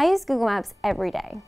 I use Google Maps every day.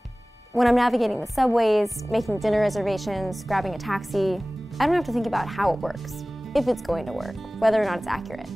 When I'm navigating the subways, making dinner reservations, grabbing a taxi, I don't have to think about how it works, if it's going to work, whether or not it's accurate.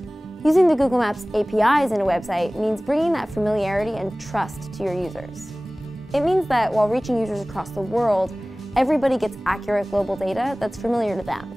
Using the Google Maps APIs in a website means bringing that familiarity and trust to your users. It means that while reaching users across the world, everybody gets accurate global data that's familiar to them.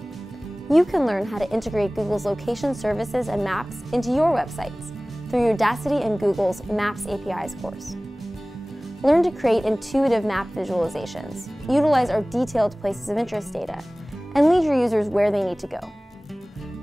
You can learn how to integrate Google's location services and maps into your websites through Udacity and Google's Maps APIs course. Learn to create intuitive map visualizations, utilize our detailed places of interest data, and lead your users where they need to go.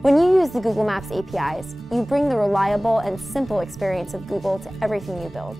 When you use the Google Maps APIs, you bring the reliable and simple experience of Google to everything you build.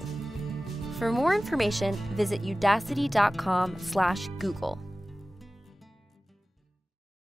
For more information, visit udacity.com/google.